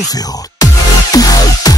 Battlefield.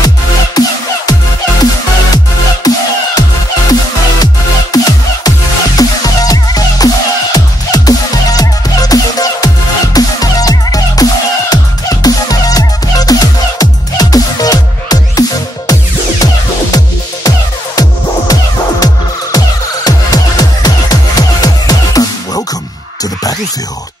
Battlefield.